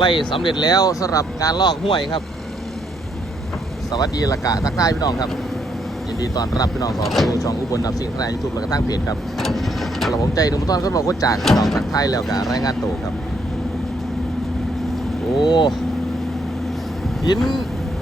ไล่สำเร็จแล้วสำหรับการลอกห้วยครับ สวัสดีละกะทักทายพี่น้องครับ ยินดีต้อนรับพี่น้องของสู่ช่องอุบลนับสิ่งทางยูทูบและก็ทางเพจครับเราผมใจหนุ่มต้นก็บอกว่าจากพี่น้องทักทายแล้วกะรายงานตัวครับ โอ้หิน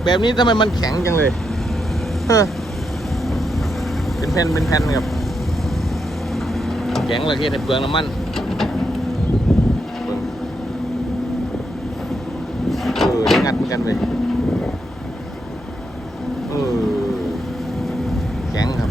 แบบนี้ทำไมมันแข็งจังเลยเฮ้อเป็นแผ่นเป็นแผ่นครับแข็งเลยที่ในเปลืองน้ำมันเบิ่งเออได้งัดเหมือนกันเลยเออแข็งครับ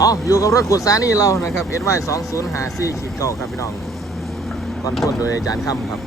อ๋ออยู่กับรถขุดซานี่เรานะครับ s y 2 0 5 4ขีดเก้าครับพี่น้องคอนโทรลโดยอาจารย์ค่ำครับ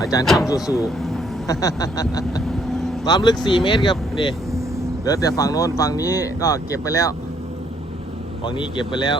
อาจารย์ค่ำสู้ๆความลึก 4 เมตรครับนี่เหลือแต่ฝั่งโน้นฝั่งนี้ก็เก็บไปแล้วฝั่งนี้เก็บไปแล้ว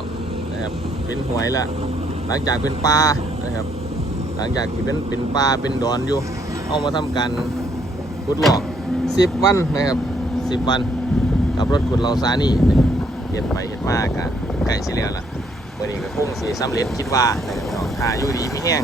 นะครับเป็นหวยละหลังจากเป็นปลานะครับ หลังจากที่เป็นเป็นปลาเป็นดอนอยู่ เอามาทำการขุดหลอกสิบวันนะครับสิบวัน กับรถขุดเราซานี่เห็นไปเห็นมากกันไก่เสียแล้วล่ะวันนี้ก็คงสีสำเร็จคิดว่านะครับพี่น้องถ้าอยู่ดีไมีแห้ง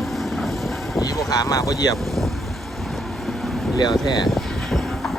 ดีพวกขามาก็เหยียบเลี้ยวแท้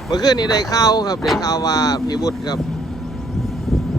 เมื่อคืนนี้ได้ข่าวครับได้ข่าวว่าพี่วุฒิครับ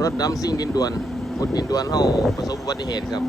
รถดำซิ่งดินด่วนรถดินด่วนเฮาประสบอุบัติเหตุครับ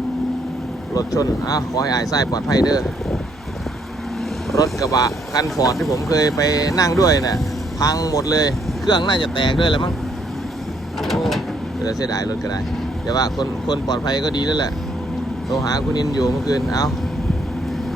รถชนอะขอให้อายไส้ปลอดภัยเด้อ รถกระบะคันฟอร์ดที่ผมเคยไปนั่งด้วยเนี่ยพังหมดเลย เครื่องน่าจะแตกด้วยแหละมั้งโอ้เดี๋ยวเสียดายรถก็ได้แต่ว่าคนคนปลอดภัยก็ดีแล้วแหละโทรหาคุณนินอยู่เมื่อคืนเอ้า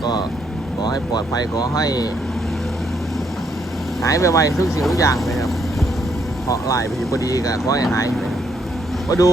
ก็ขอให้ปลอดภัยขอให้ หายไปไวทุกสิ่งทุกอย่างนะครับเพราะลายไปอยู่พอดีก็ขอให้หายนะครับมาดู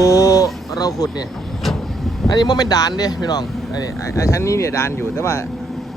เราขุดเนี่ยอันนี้มันเป็นดานด้พี่น้องอันนี้ไอ้ชั้นนี้เนี่ยดานอยู่แต่ว่า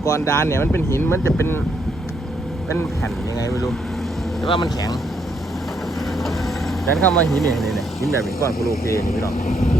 ก่อนดานเนี่ยมันเป็นหินมันจะเป็นเป็นแผ่นยังไงไม่รู้ แต่ว่ามันแข็งดันเข้ามาหินเนี่ยเนี่ยหินแบบนี้ก้อนโคโลเคนี่พี่น้อง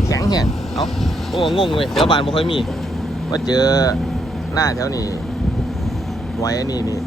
แข็งแห้งเอ้าโอ้งงเลยแถวบ้านไม่ค่อยมีว่าเจอหน้าแถวนี้ไว้อันนี้นี่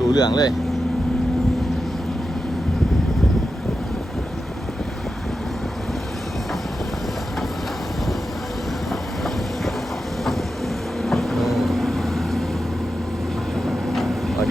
ดูเรื่องเลย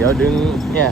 ดี๋ยวดึงเนี่ย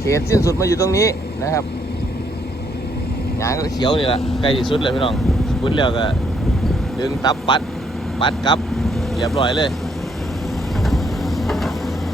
เขตสิ้นสุดมาอยู่ตรงนี้นะครับงานก็เขียวนี่แหละใกล้ที่สุดเลยพี่น้องพุดแล้วก็ดึงตับปัดปัดกลับเรียบร้อยเลย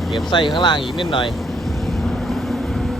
เก็บไส้ข้างล่างอีกนิดหน่อย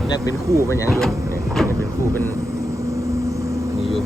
ยังเป็นคู่เป็นอย่างอยู่เนี่ยยังเป็นคู่เป็นนี่อยู่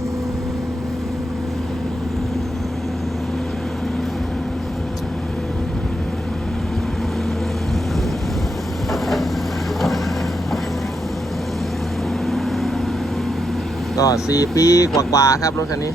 ก็สี่ปีกว่าๆครับรถคันนี้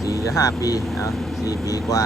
สี่จะห้าปีเอาสี่ปีกว่า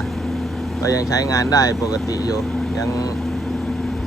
ก็ยังใช้งานได้ปกติอยู่ ยัง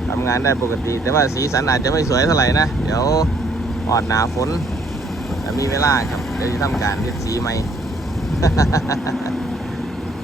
ทำงานได้ปกติ แต่ว่าสีสันอาจจะไม่สวยเท่าไหร่นะ เดี๋ยวออดหนาฝนแต่มีเวลาครับเดี๋ยวจะทำการเฮ็ดสีใหม่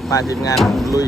ป้าทีมงานลุย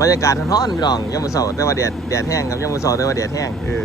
บรรยากาศร้อนๆพี่น้องยังมาเสาแต่ว่าแดดแดดแห้งครับยังมาเสาแต่ว่าแดดแห้งเออ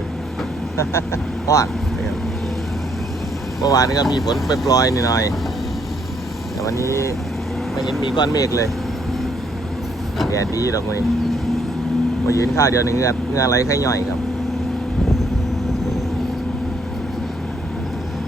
ร้อน เมื่อวานนี้ก็มีฝนไปปลอยๆนิดหน่อยแต่วันนี้ไม่เห็นมีก้อนเมฆเลยแดดดีหรอกวันมายืนข้าวเดียวหนึ่งเงือเงือไหลไข่ย่อยครับ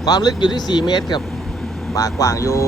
ความลึกอยู่ที่ 4 เมตรครับปากกว้างอยู่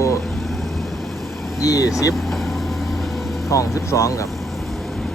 20ห้อง 12 ครับ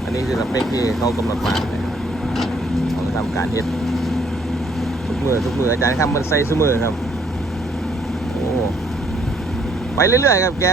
อันนี้คือสเปคที่เขากำหนดมาเขาทำการเฮ็ดทุกมือทุกมืออาจารย์ครับมันใส่ทุกมือครับ โอ้ไปเรื่อยๆครับแก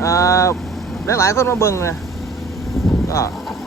เอ่อหลายๆคนมาเบิ่งนะก็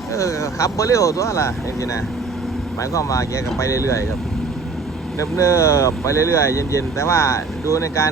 เออขับบ่เร็วตัวล่ะจริงๆนะหมายความว่าแกก็ไปเรื่อยๆครับเนิบๆไปเรื่อยๆเย็นๆแต่ว่าดูในการ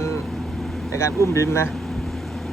ในการอุ้มดินนะ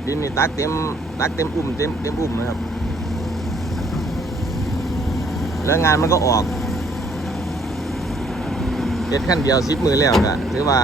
ดินนี่ตักเต็มตักเต็มอุ้มเต็มเต็มอุ้มนะครับ แล้วงานมันก็ออกเฮ็ดขั้นเดียวซิปมือแล้วก็ถือว่า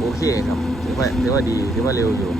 โอเคครับถือว่าถือว่าดีถือว่าเร็วอยู่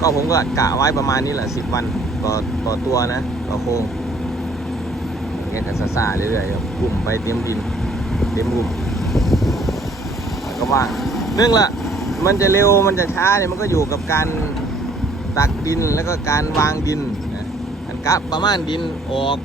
ก็ผมก็กะไว้ประมาณนี้แหละสิบวันต่อต่อตัวนะต่อโค้งอย่างเงี้ยกันซ่าๆเรื่อยๆครับกลุ่มไปเตรียมดินเตรียมบุ่มก็ว่างเนื่องละมันจะเร็วมันจะช้าเนี่ยมันก็อยู่กับการตักดินแล้วก็การวางดินนะการกะประมาณดินออก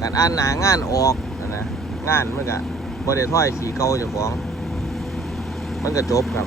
การอ่านหนางานออกนะงานเมันก็บ่ได้ถ้อยขี่เกาเจ้าของ มันก็จบครับ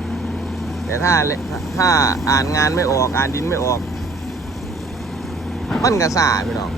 แต่ถ้าเลถ้าอ่านงานไม่ออก อ่านดินไม่ออก มันก็ซ่าพี่น้อง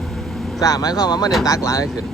ซ่าหมายความว่ามันได้ตักหลายขึ้น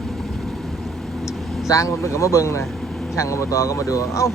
สร้างมันก็มาเบิ่งนะช่างอบตก็มาดู เอ้า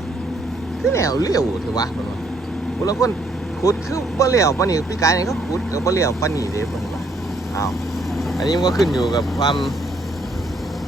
คือแนวเลี้ยวถือวะเพิ่นว่าผู้ละคนขุดคือบ่เลี้ยวปนนี้พี่กายนี่เขาขุดก็บ่เลี้ยวปนนี้เด้เพิ่นว่าอ้าวอันนี้มันก็ขึ้นอยู่กับความ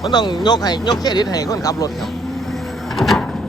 มันต้องยกให้ยกเครดิตให้คนขับรถครับ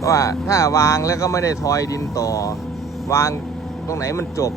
ว่าถ้าวางแล้วก็ไม่ได้ทอยดินต่อ วางตรงไหนมันจบ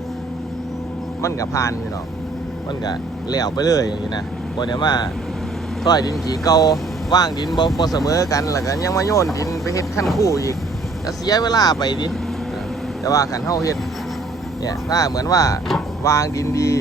มันกับพานพี่น้องมันก็เลี้ยวไปเลยอย่างนี้นะบ่ได้มาทอยดินขี่เกาว่างดินบ่บ่เสมอกันแล้วก็ยังมาโยนดินไปเฮ็ดขั้นคู่อีกก็เสียเวลาไปดิแต่ว่าขันเฮาเฮ็ดเนี่ยถ้าเหมือนว่าวางดินดี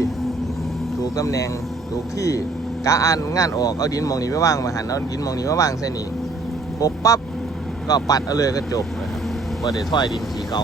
ถูกตำแหน่งถูกที่กะอันงานออกเอาดินมองนี้ไปว่างมาหันเอาดินมองนี้มาว่างเส้นนี้ปบปั๊บ ก็ปัดเอาเลยก็จบนะครับบ่ได้ถ้อยดินขี่เก่า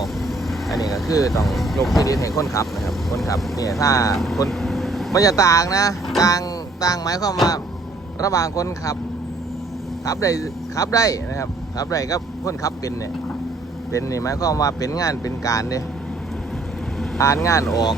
อันนี้ก็คือต้องยกเครดิตให้คนขับนะครับ คนขับเนี่ยถ้าคนมันจะต่างนะต่างต่างหมายความว่าระหว่างคนขับขับได้ขับได้นะครับขับได้กับคนขับเป็นเนี่ยเป็นนี่หมายความว่าเป็นงานเป็นการเนี่ยอ่านงานออก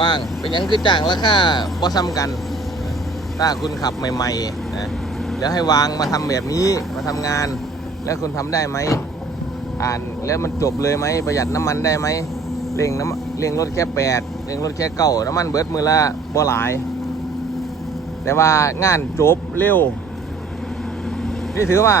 ว่างเป็นยังคือจ้างราคาพอซ้ำกัน ถ้าคุณขับใหม่ๆนะแล้วให้วางมาทำแบบนี้มาทำงาน แล้วคุณทำได้ไหมอ่านแล้วมันจบเลยไหมประหยัดน้ำมันได้ไหมเร่งน้ำเร่งรถแค่แปดเร่งรถแค่เก้าน้ำมันเบิดมือละบ่หลาย แต่ว่างานจบเร็ว นี่ถือว่า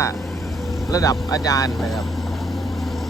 ระดับอาจารย์นะครับ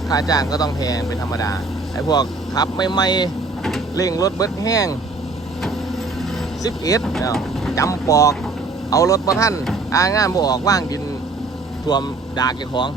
ค่าจ้างก็ต้องแพงเป็นธรรมดาไอ้พวกขับไม่ไม่เร่งรถเบิดแห้งสิบเอ็ดจำปอก เอารถมาท่านอางานบ่ออกว่างดิน ท่วมดากเจ้าของ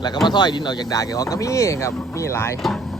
แล้วก็มาถอยดินออกจากดากเจ้าของก็มีครับมีหลาย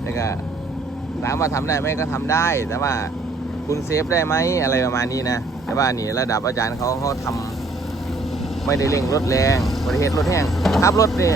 แต่ก็ถามว่าทำได้ไหมก็ทำได้ แต่ว่าคุณเซฟได้ไหมอะไรประมาณนี้นะแต่ว่านี่ระดับอาจารย์เขาเขาทำไม่ได้เร่งรถแรงบริเหตุรถแห้งขับรถนี่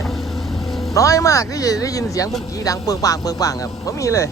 น้อยมากที่จะได้ยินเสียงปุ้งกีดังเปิงปางเปิงปางครับไม่มีเลย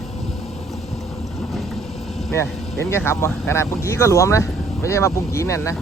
เนี่ยเห็นแกขับวะขนาดปุ้งกีก็หลวมนะ ไม่ใช่ว่าปุ้งกีแน่นนะ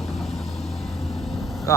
ก็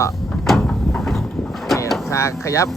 ถ้าขยับ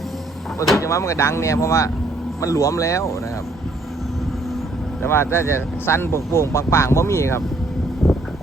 รู้สึกจะว่ามันก็ดังเนี่ยเพราะว่ามันหลวมแล้วนะครับ แต่ว่าถ้าจะสั้นโป่งๆปังๆบ่มีครับ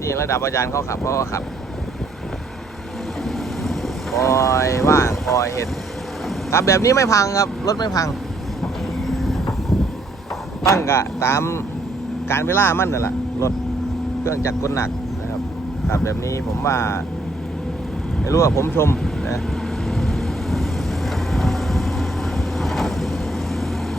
นี่ระดับอาจารย์เขาขับเขาก็ขับคอยว่างคอยเห็นขับแบบนี้ไม่พังครับรถไม่พัง ตั้งกะตามการเวลามันนั่นแหละรถเครื่องจักรกลหนักนะครับขับแบบนี้ผมว่าไม่รู้ว่าผมชมนะ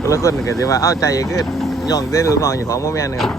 แล้วคนก็จะว่าเอ้าใจขึ้นย่องเต้นลูกน้องอยู่ของโมแมนนะครับ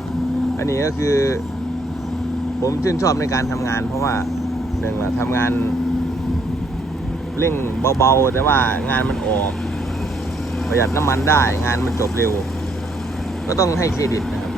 อันนี้ก็คือ ผมชื่นชอบในการทำงาน เพราะว่าหนึ่งละทำงาน เร่งเบาๆ แต่ว่างานมันออก ประหยัดน้ำมันได้ งานมันจบเร็ว ก็ต้องให้เครดิตนะครับ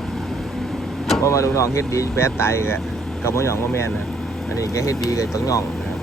เพราะว่าลูกน้องเฮ็ดดีแปดไตกับกับโมหยองโมแมนนะอันนี้แกเฮ็ดดีกับต้องย่องนะครับ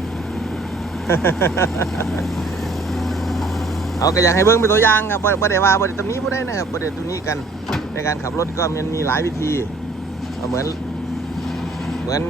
เอาก็อยากให้เบิ้งเป็นตัวอย่างครับบ่บ่ได้ว่าบ่ได้ตรงนี้บ่ได้นะครับบ่ได้ตรงนี้กันในการขับรถก็มันมีหลายวิธีเหมือน เหมือน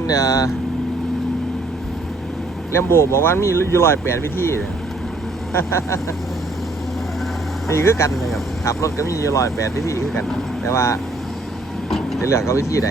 เลมโบบอกว่ามีอยู่ร้อยแปดวิธีมีคือกันนะครับขับรถก็มีอยู่ร้อยแปดวิธีคือกัน แต่ว่าจะเลือกเอาวิธีใด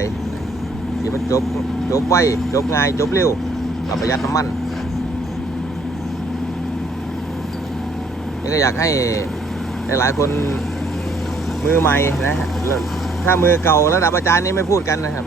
ที่มันจบจบไวจบง่ายจบเร็วประหยัดน้ำมัน นี่ ก็อยากให้หลายๆคนมือใหม่นะถ้ามือเก่าระดับอาจารย์นี่ไม่พูดกันนะครับ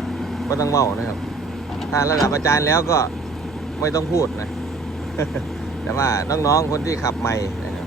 ก็ต้องเบานะครับ ถ้าระดับอาจารย์แล้วก็ไม่ต้องพูดนะ แต่ว่าน้องๆคนที่ขับใหม่นะครับ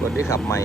คนที่ขับใหม่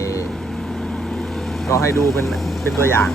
ก็ให้ดูเป็นเป็นตัวอย่าง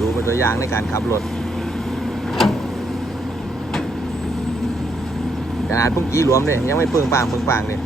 ดูเป็นตัวอย่างในการขับรถขนาดพุ่งกี้หลวมเนี่ยยังไม่เปิงปางเปิงปางเนี่ย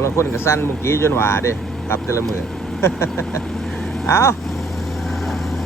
คนละคนกับสั้นเมื่อกี้จนหวาเด้กลับแต่ละมือเอา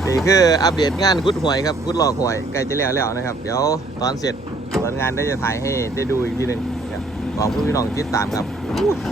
นี่คืออัปเดตงานกุดหวยครับกุดหลอกหวยใกล้จะแล้วแล้วนะครับ เดี๋ยวตอนเสร็จตอนงานได้จะถ่ายให้ได้ดูอีกทีหนึ่งบขอบคุณพี่น้องที่ตามครับ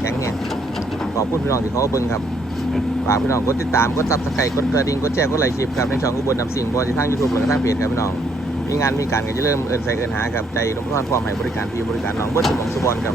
แข็งแรงขอบคุณพี่น้องที่เขาเบิ่งครับฝากพี่น้องกดติดตามกดซับสไครต์กดกระดิ่งกดแชร์กดไลค์คลิปครับในช่องอุบลนำสิ่งบริทางยูทูบแล้วก็ทางเพจครับพี่น้องมีงานมีการก็จะเริ่มเอินใส่เอินหากับใจลมพอนพร้อมให้บริการที่บริการน้องเบิร์ดของสุบอลกับ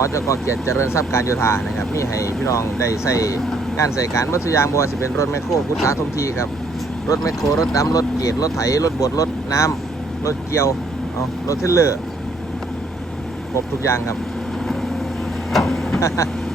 อจกเกียรติเจริญทรัพย์การโยธานะครับมีให้พี่น้องได้ใส่งานใส่การวัตถุยางบัวสิเป็นรถแมคโครพุทธาทมทีครับรถแมคโครรถดำรถเกียรรถไถรถบดรถน้ำรถเกี่ยวเอารถเทลเลอร์ครบทุกอย่างครับ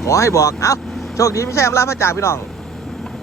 ขอให้บอก เอ้า โชคดีไม่ใช่อำลาพระจากพี่น้อง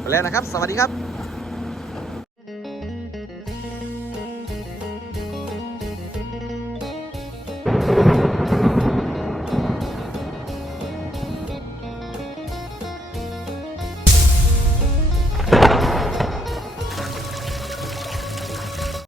ไปแล้วนะครับ สวัสดีครับ